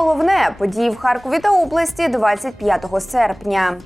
головне події в Харкові та області 25 серпня.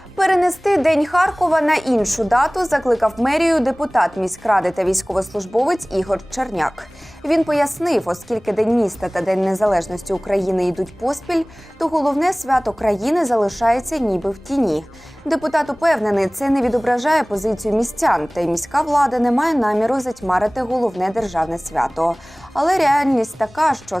Перенести День Харкова на іншу дату закликав мерію депутат міськради та військовослужбовець Ігор Черняк. Він пояснив, оскільки День міста та День Незалежності України йдуть поспіль, то головне свято країни залишається ніби в тіні. Депутат упевнений, це не відображає позицію містян, та й міська влада не має наміру затьмарити головне державне свято. Але реальність така, що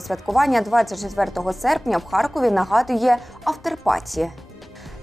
святкування 24 серпня в Харкові нагадує авторпаті.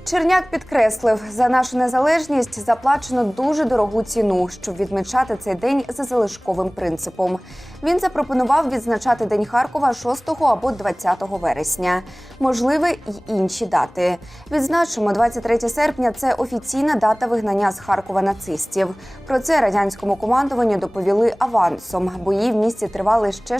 Черняк підкреслив, за нашу незалежність заплачено дуже дорогу ціну, щоб відмічати цей день за залишковим принципом. Він запропонував відзначати День Харкова 6 або 20 вересня. Можливі й інші дати. Відзначимо, 23 серпня це офіційна дата вигнання з Харкова нацистів. Про це радянському командуванню доповіли авансом. Бої в місті тривали ще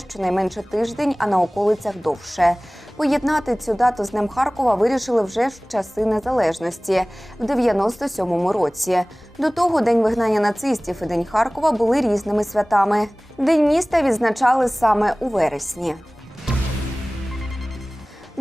щонайменше тиждень, а на околицях довше. Поєднати цю дату з Днем Харкова вирішили вже в часи незалежності в 97-му році. До того День вигнання нацистів і День Харкова були різними святами. День міста відзначали саме у вересні.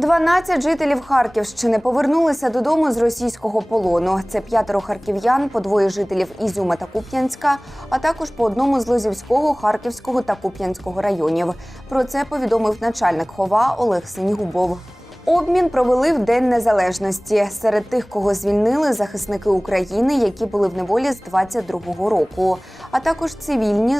12 жителів Харківщини повернулися додому з російського полону. Це п'ятеро харків'ян, по двоє жителів Ізюма та Куп'янська, а також по одному з Лозівського, Харківського та Куп'янського районів. Про це повідомив начальник хова Олег Синігубов. Обмін провели в День Незалежності. Серед тих, кого звільнили, захисники України, які були в неволі з 22-го року, а також цивільні,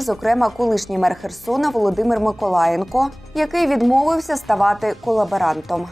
зокрема, колишній мер Херсона Володимир Миколаєнко, який відмовився ставати колаборантом.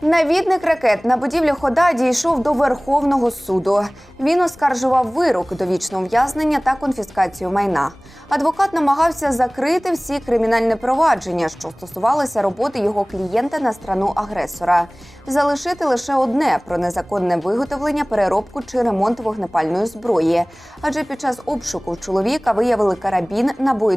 Навідник ракет на будівлі хода дійшов до Верховного суду. Він оскаржував вирок довічного ув'язнення та конфіскацію майна. Адвокат намагався закрити всі кримінальні провадження, що стосувалися роботи його клієнта на страну агресора, залишити лише одне про незаконне виготовлення, переробку чи ремонт вогнепальної зброї. Адже під час обшуку чоловіка виявили карабін, набої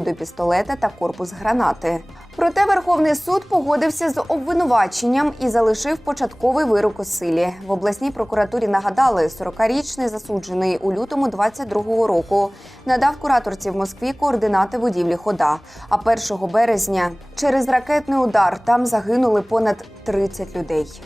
до пістолета та корпус гранати. Проте Верховний суд погодився з обвинуваченням і залишив початковий вирок у силі. В обласній прокуратурі нагадали, 40-річний засуджений у лютому 22-го року надав кураторці в Москві координати будівлі хода. А 1 березня через ракетний удар там загинули понад 30 людей.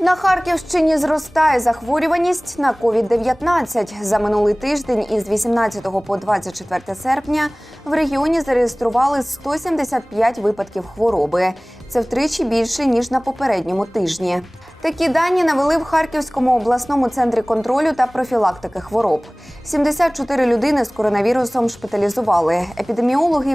На Харківщині зростає захворюваність на COVID-19. За минулий тиждень із 18 по 24 серпня в регіоні зареєстрували 175 випадків хвороби. Це втричі більше ніж на попередньому тижні. Такі дані навели в Харківському обласному центрі контролю та профілактики хвороб. 74 людини з коронавірусом шпиталізували. Епідеміологи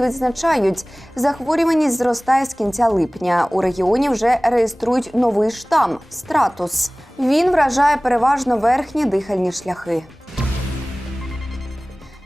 відзначають, захворюваність зростає з кінця липня. У регіоні вже реєструють новий штам стратус. Він вражає переважно верхні дихальні шляхи.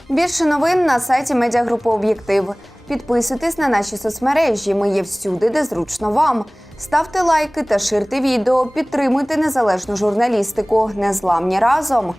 Більше новин на сайті медіагрупи Об'єктив. Підписуйтесь на наші соцмережі. Ми є всюди, де зручно вам. Ставте лайки та ширте відео. Підтримуйте незалежну журналістику. Незламні разом.